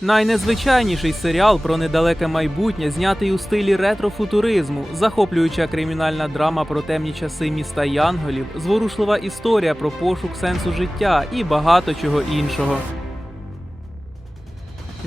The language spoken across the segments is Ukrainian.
Найнезвичайніший серіал про недалеке майбутнє, знятий у стилі ретро-футуризму, захоплююча кримінальна драма про темні часи міста Янголів, зворушлива історія про пошук сенсу життя і багато чого іншого.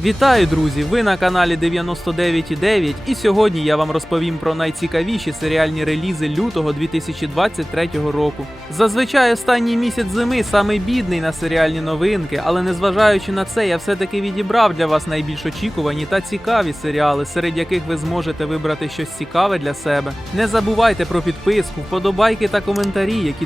Вітаю, друзі! Ви на каналі 99.9 і сьогодні я вам розповім про найцікавіші серіальні релізи лютого 2023 року. Зазвичай останній місяць зими самий бідний на серіальні новинки, але незважаючи на це, я все-таки відібрав для вас найбільш очікувані та цікаві серіали, серед яких ви зможете вибрати щось цікаве для себе. Не забувайте про підписку, вподобайки та коментарі, які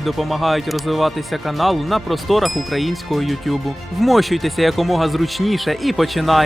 допомагають розвиватися каналу на просторах українського Ютубу. Вмощуйтеся якомога зручніше і починаємо.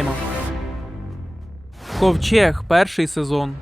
Ковчег, перший сезон.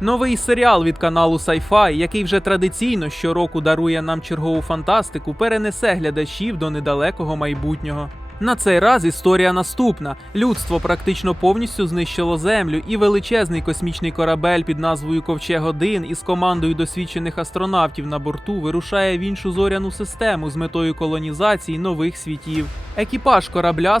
Новий серіал від каналу Sci-Fi, який вже традиційно щороку дарує нам чергову фантастику, перенесе глядачів до недалекого майбутнього. На цей раз історія наступна: людство практично повністю знищило землю, і величезний космічний корабель під назвою Ковчег 1 із командою досвідчених астронавтів на борту вирушає в іншу зоряну систему з метою колонізації нових світів. Екіпаж корабля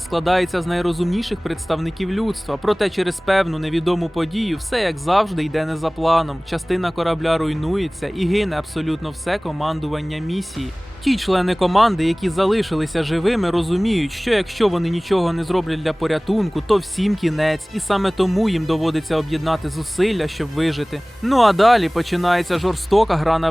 складається з найрозумніших представників людства, проте через певну невідому подію все як завжди йде не за планом. Частина корабля руйнується і гине абсолютно все командування місії. Ті члени команди, які залишилися живими, розуміють, що якщо вони нічого не зроблять для порятунку, то всім кінець, і саме тому їм доводиться об'єднати зусилля, щоб вижити. Ну а далі починається жорстока гра на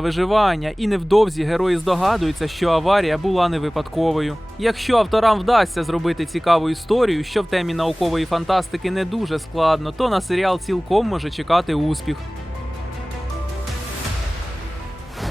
виживання, і невдовзі герої здогадуються, що аварія була не випадковою. Якщо авторам вдасться зробити цікаву історію, що в темі наукової фантастики не дуже складно, то на серіал цілком може чекати успіх.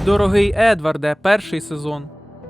Дорогий Едварде, перший сезон.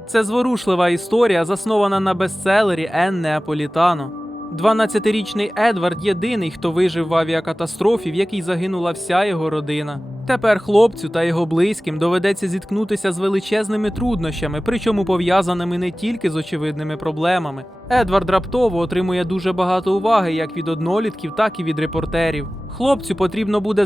Це зворушлива історія, заснована на бестселері Ен Неаполітано. 12-річний Едвард єдиний, хто вижив в авіакатастрофі, в якій загинула вся його родина. Тепер хлопцю та його близьким доведеться зіткнутися з величезними труднощами, причому пов'язаними не тільки з очевидними проблемами. Едвард раптово отримує дуже багато уваги як від однолітків, так і від репортерів. Хлопцю потрібно буде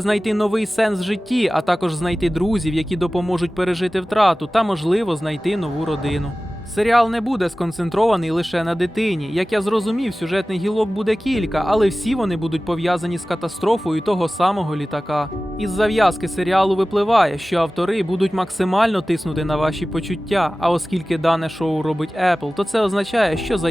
знайти новий сенс в житті, а також знайти друзів, які допоможуть пережити втрату, та можливо знайти нову родину. Серіал не буде сконцентрований лише на дитині. Як я зрозумів, сюжетний гілок буде кілька, але всі вони будуть пов'язані з катастрофою того самого літака. Із зав'язки серіалу випливає, що автори будуть максимально тиснути на ваші почуття. А оскільки дане шоу робить Apple, то це означає, що за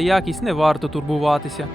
якість не варто турбуватися.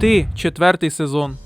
Ти четвертий сезон.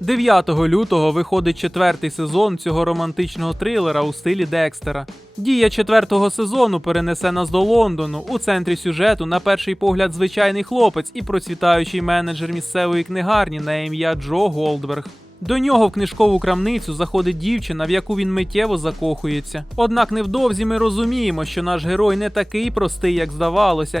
9 лютого виходить четвертий сезон цього романтичного трилера у стилі Декстера. Дія четвертого сезону перенесе нас до Лондону. У центрі сюжету, на перший погляд, звичайний хлопець і процвітаючий менеджер місцевої книгарні на ім'я Джо Голдберг. До нього в книжкову крамницю заходить дівчина, в яку він миттєво закохується. Однак невдовзі ми розуміємо, що наш герой не такий простий, як здавалося,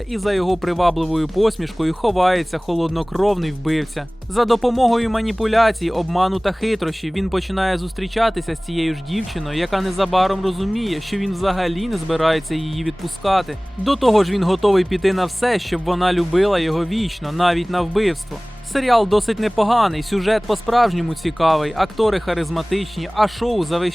і за його привабливою посмішкою ховається холоднокровний вбивця. За допомогою маніпуляцій, обману та хитрощів він починає зустрічатися з цією ж дівчиною, яка незабаром розуміє, що він взагалі не збирається її відпускати. До того ж, він готовий піти на все, щоб вона любила його вічно, навіть на вбивство. Серіал досить непоганий, сюжет по-справжньому цікавий, актори харизматичні, а шоу за весь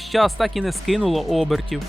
час так і не скинуло обертів.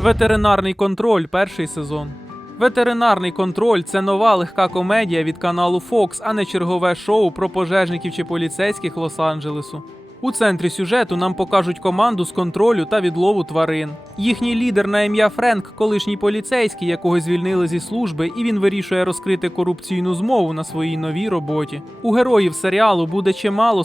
Ветеринарний контроль перший сезон. Ветеринарний контроль це нова легка комедія від каналу Fox, а не чергове шоу про пожежників чи поліцейських Лос-Анджелесу. У центрі сюжету нам покажуть команду з контролю та відлову тварин. Їхній лідер на ім'я Френк, колишній поліцейський, якого звільнили зі служби, і він вирішує розкрити корупційну змову на своїй новій роботі. У героїв серіалу буде чимало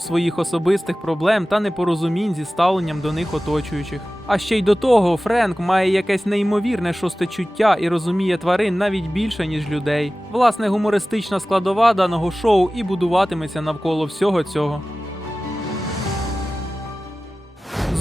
своїх особистих проблем та непорозумінь зі ставленням до них оточуючих. А ще й до того, Френк має якесь неймовірне шосте чуття і розуміє тварин навіть більше, ніж людей. Власне, гумористична складова даного шоу і будуватиметься навколо всього цього.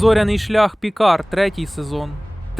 Зоряний шлях Пікар, третій сезон.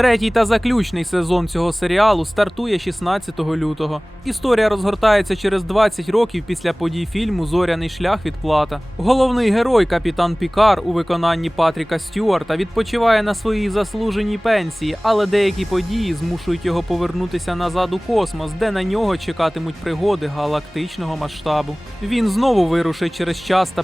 Третій та заключний сезон цього серіалу стартує 16 лютого. Історія розгортається через 20 років після подій фільму Зоряний шлях відплата. Головний герой капітан Пікар у виконанні Патріка Стюарта відпочиває на своїй заслуженій пенсії, але деякі події змушують його повернутися назад у космос, де на нього чекатимуть пригоди галактичного масштабу. Він знову вирушить через час та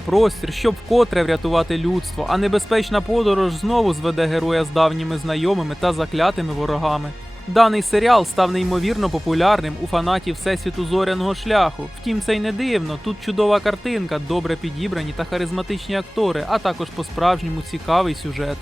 простір, щоб вкотре врятувати людство, а небезпечна подорож знову зведе героя з давніми знайомими та заклятими ворогами. Даний серіал став неймовірно популярним у фанатів всесвіту зоряного шляху. Втім, це й не дивно. Тут чудова картинка, добре підібрані та харизматичні актори, а також по-справжньому цікавий сюжет.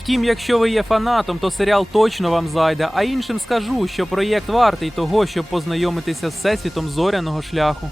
Втім, якщо ви є фанатом, то серіал точно вам зайде, а іншим скажу, що проєкт вартий того, щоб познайомитися з всесвітом зоряного шляху.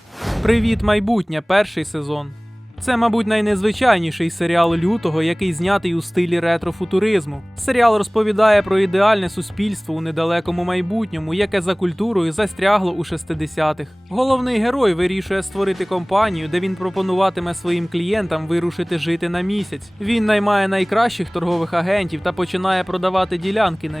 Привіт, майбутнє, перший сезон. Це, мабуть, найнезвичайніший серіал лютого, який знятий у стилі ретро-футуризму. Серіал розповідає про ідеальне суспільство у недалекому майбутньому, яке за культурою застрягло у 60-х. Головний герой вирішує створити компанію, де він пропонуватиме своїм клієнтам вирушити жити на місяць. Він наймає найкращих торгових агентів та починає продавати ділянки на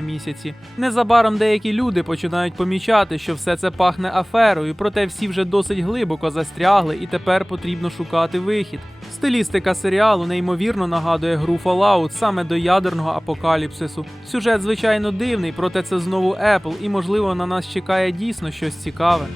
місяці. Незабаром деякі люди починають помічати, що все це пахне аферою, проте всі вже досить глибоко застрягли, і тепер потрібно шукати вихід. Стилістика серіалу неймовірно нагадує гру Fallout саме до ядерного апокаліпсису. Сюжет, звичайно, дивний, проте це знову Apple, і можливо на нас чекає дійсно щось цікаве.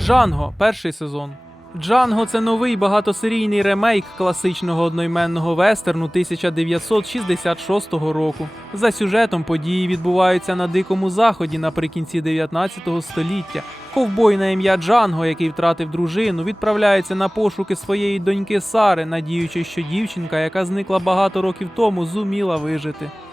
Джанго, перший сезон. Джанго це новий багатосерійний ремейк класичного одноіменного вестерну 1966 року. За сюжетом події відбуваються на дикому заході наприкінці 19 століття. Ковбой на ім'я Джанго, який втратив дружину, відправляється на пошуки своєї доньки Сари, надіючись, що дівчинка, яка зникла багато років тому, зуміла вижити.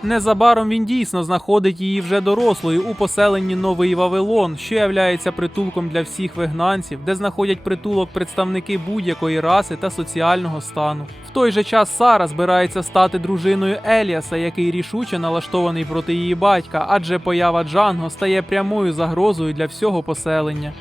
Незабаром він дійсно знаходить її вже дорослою у поселенні Новий Вавилон, що являється притулком для всіх вигнанців, де знаходять притулок представники будь-якої раси та соціального стану. В той же час Сара збирається стати дружиною Еліаса, який рішуче налаштований проти її батька, адже поява Джанго стає прямою загрозою для всього поселення.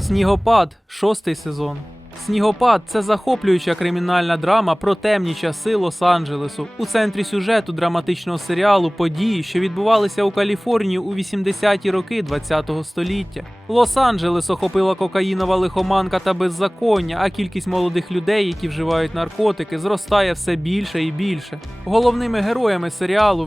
Снігопад, шостий сезон. Снігопад це захоплююча кримінальна драма про темні часи Лос-Анджелесу. У центрі сюжету драматичного серіалу події, що відбувалися у Каліфорнії у 80-ті роки ХХ століття. Лос-Анджелес охопила кокаїнова лихоманка та беззаконня, а кількість молодих людей, які вживають наркотики, зростає все більше і більше. Головними героями серіалу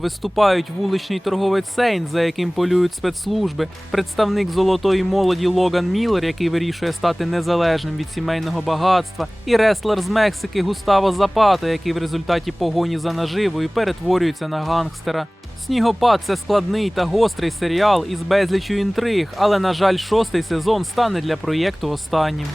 виступають вуличний торговець Сейн, за яким полюють спецслужби, представник золотої молоді Логан Міллер, який вирішує стати незалежним від сімейного багатства, і реслер з Мексики Густаво Запата, який в результаті погоні за наживою перетворюється на гангстера. Снігопад це складний та гострий серіал із безлічю інтриг, але, на жаль, шостий сезон стане для проєкту останнім.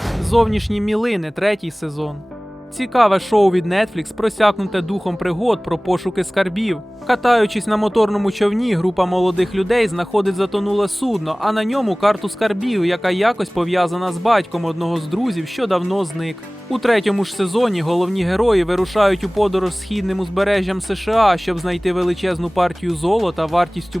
Зовнішні мілини, третій сезон. Цікаве шоу від Netflix, просякнуте духом пригод про пошуки скарбів. Катаючись на моторному човні, група молодих людей знаходить затонуле судно, а на ньому карту скарбів, яка якось пов'язана з батьком одного з друзів, що давно зник. У третьому ж сезоні головні герої вирушають у подорож східним узбережжям США, щоб знайти величезну партію золота вартістю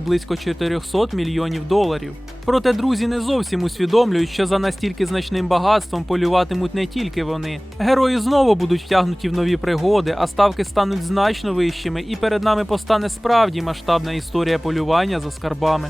близько 400 мільйонів доларів. Проте друзі не зовсім усвідомлюють, що за настільки значним багатством полюватимуть не тільки вони. Герої знову будуть втягнуті в нові пригоди, а ставки стануть значно вищими, і перед нами постане справді масштабна історія полювання за скарбами.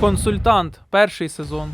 Консультант, перший сезон.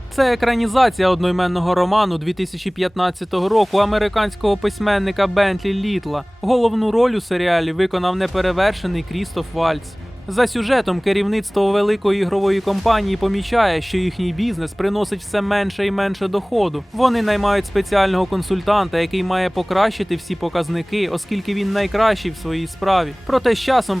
Це екранізація одноіменного роману 2015 року американського письменника Бентлі Літла. Головну роль у серіалі виконав неперевершений Крістоф Вальц. За сюжетом керівництво великої ігрової компанії помічає, що їхній бізнес приносить все менше і менше доходу. Вони наймають спеціального консультанта, який має покращити всі показники, оскільки він найкращий в своїй справі. Проте з часом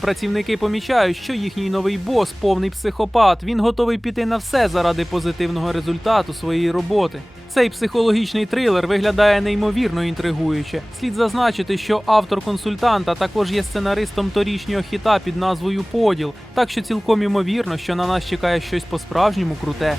працівники помічають, що їхній новий бос повний психопат. Він готовий піти на все заради позитивного результату своєї роботи. Цей психологічний трилер виглядає неймовірно інтригуюче. Слід зазначити, що автор консультанта також є сценаристом торічнього хіта під назвою Поділ, так що цілком імовірно, що на нас чекає щось по-справжньому круте.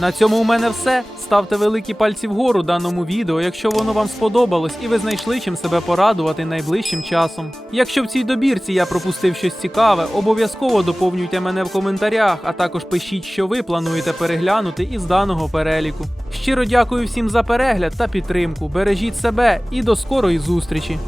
На цьому у мене все. Ставте великі пальці вгору даному відео, якщо воно вам сподобалось і ви знайшли чим себе порадувати найближчим часом. Якщо в цій добірці я пропустив щось цікаве, обов'язково доповнюйте мене в коментарях, а також пишіть, що ви плануєте переглянути із даного переліку. Щиро дякую всім за перегляд та підтримку. Бережіть себе і до скорої зустрічі!